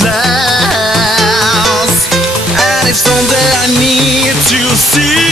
glass, and it's all that I need to see.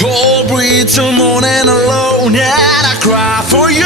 Cold breathe till morning alone, and I cry for you.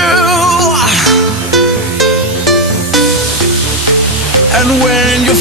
And when you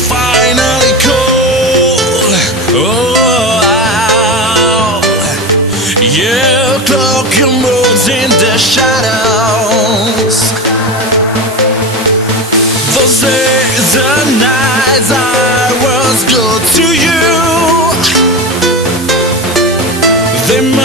de